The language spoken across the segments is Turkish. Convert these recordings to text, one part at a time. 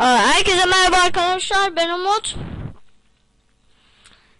Herkese merhaba arkadaşlar ben Umut.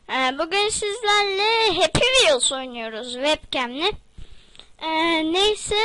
Ee, Bugün sizlerle Happy Wheels oynuyoruz webcam'le. Ee, neyse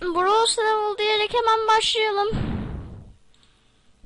Bros Level diyerek hemen başlayalım.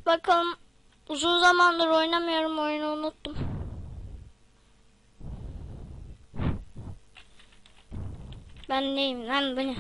Bakalım uzun zamandır oynamıyorum oyunu unuttum. Ben neyim lan bu ne?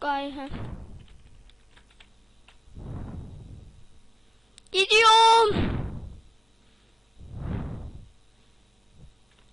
Gayet. Gidiyorum.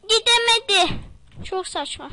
Gidemedi. Çok saçma.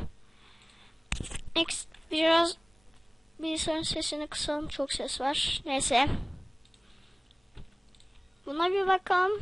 Next, biraz bilgisayarın sesini kısalım. Çok ses var. Neyse. Buna bir bakalım.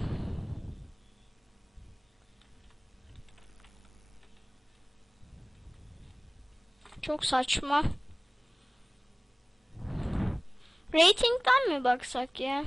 Çok saçma. Rating'den mi baksak ya?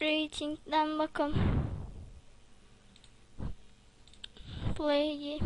Rating'den bakın. Play.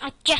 Açça.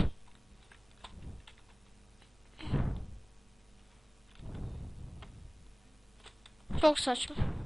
Çok saçma.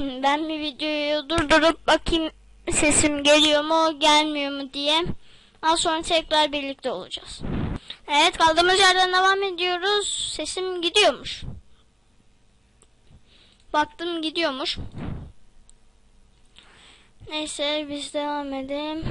Ben bir videoyu durdurup bakayım sesim geliyor mu gelmiyor mu diye. Az sonra tekrar birlikte olacağız. Evet kaldığımız yerden devam ediyoruz. Sesim gidiyormuş. Baktım gidiyormuş. Neyse biz devam edelim.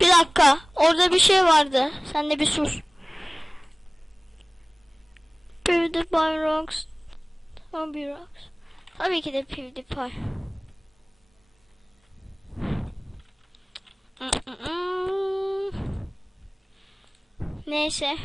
Bir dakika. Orada bir şey vardı. Sen de bir sus. Rocks. Tabii Rocks. Tabii ki de PewDiePie. Neyse.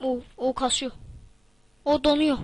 O, o kasıyor. O donuyor.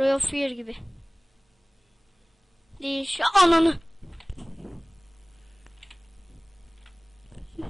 Cry of Fear gibi. Değil şu ananı.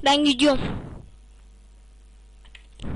Ben gidiyorum.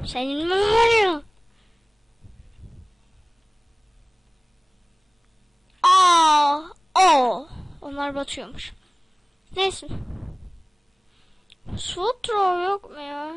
Senin mi var ya? Aa, o. Onlar batıyormuş. Neyse. Sutro yok mu ya?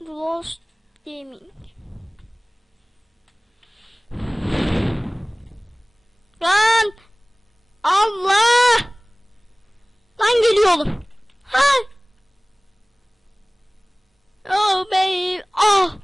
Lost Gaming. Lan! Allah! Lan geliyor oğlum. Ha! Oh baby. Ah!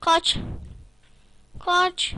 Kaç. Kaç.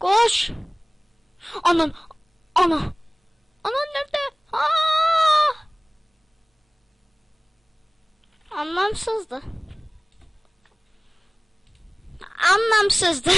Koş. Anan. Ana. Anan nerede? Ha! Anlamsızdı. Anlamsızdı.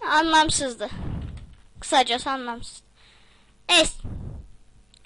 Anlamsızdı. Kısacası anlamsız. Es.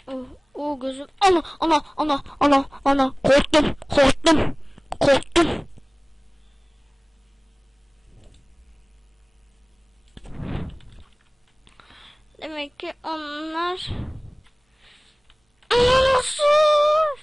O, o gözüm. Ana ana ana ana ana korktum korktum korktum. Demek ki onlar Nasıl?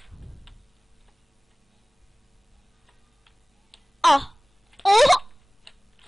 Ah. Oha.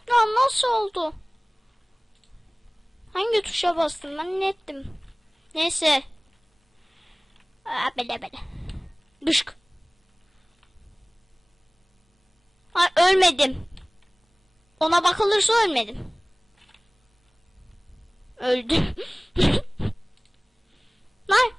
Ya nasıl oldu? Hangi tuşa bastım ben ne ettim? Neyse. Aa, bele bele. Dışk. Ay ölmedim. Ona bakılırsa ölmedim. Öldüm. Lan.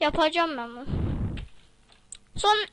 Yapacağım ben bunu. Son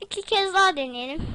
iki kez daha deneyelim.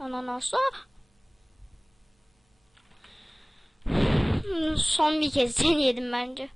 Ananasla. Son bir kez deneyelim bence.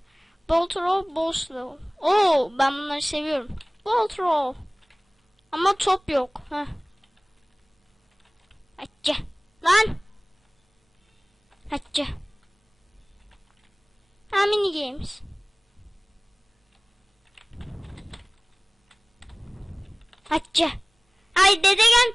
Boltro, Boslow. Oo, ben bunları seviyorum. Boltro. Ama top yok. Heh. Hacca. Lan. Hacca. Ha mini games. Hacca. Ay dede gel.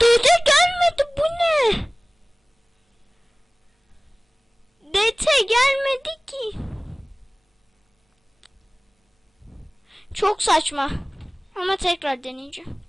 Dede gelmedi bu ne? Dede gelmedi ki. Çok saçma. Ama tekrar deneyeceğim.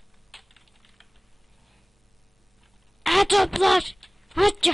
Ha toplar. Hacca.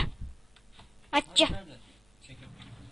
Hacca.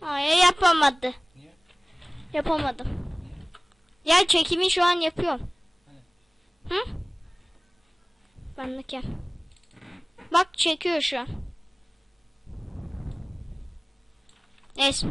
Hayır yapamadı. Niye? Yapamadım. Ya çekimi şu an yapıyorum. Hı? Benlik yap. Bak çekiyor şu an. Neyse.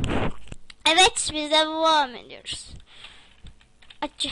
Evet biz de devam ediyoruz. Açı.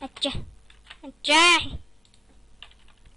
Açı. Açı.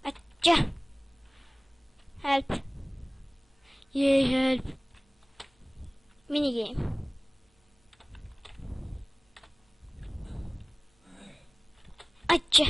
Açı. Help. Yeah help. Mini game. Açı.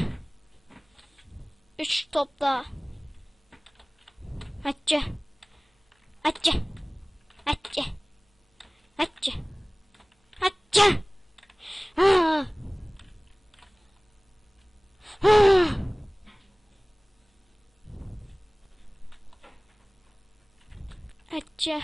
Üç top daha. Açı. Açı. Açı. Açı. Açı. Ha. Ha. Açı.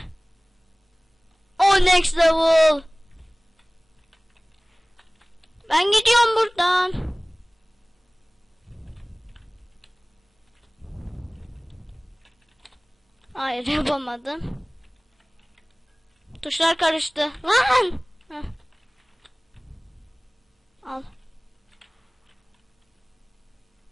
O next level. Ben gidiyorum buradan. Hayır yapamadım. Tuşlar karıştı. Lan! Al.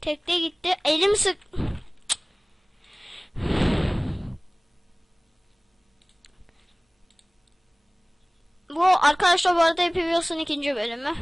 Tekte gitti. Elim sık. Bu arkadaşlar bu arada Happy ikinci bölümü.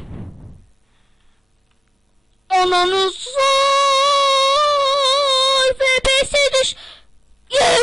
Ananı sor.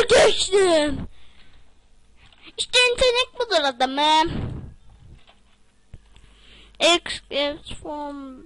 Geçtim. İşte internet budur adamım. X gives from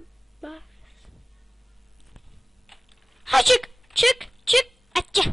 Ha çık çık çık Açı.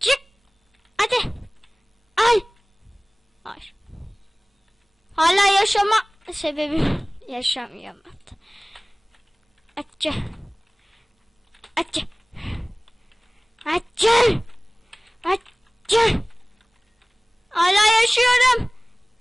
Çık Hadi Ay Hayır Hala yaşama sebebim yaşamayamadı. Açı. Açı. Açı. Açı. Hala yaşıyorum.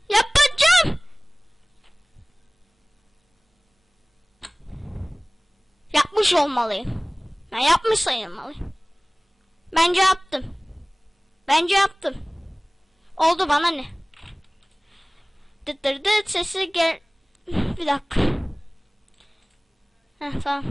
Yapacağım. Yapmış olmalıyım. Ben yapmış sayılmalıyım. Bence yaptım. Bence yaptım. Oldu bana ne? Dıt dıt dıt sesi gel... Bir dakika. Heh, tamam.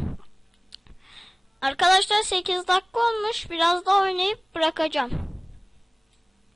Arkadaşlar 8 dakika olmuş. Biraz daha oynayıp bırakacağım.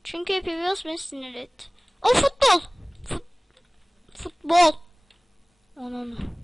Çünkü Epivios beni sinir etti. O futbol. Fut, futbol. Ananı.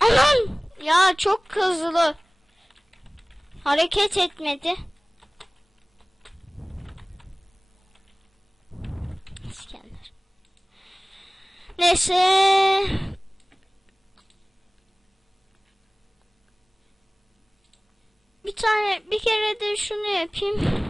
Anan! Ya çok hızlı. Hareket etmedi. İskender. Neyse. Bir tane bir kere de şunu yapayım.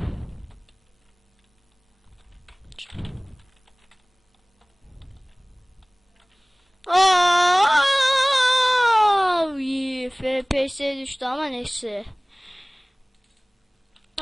FPS düştü ama neyse.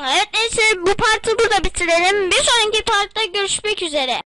Evet neyse bu partı burada bitirelim. Bir sonraki partta görüşmek üzere.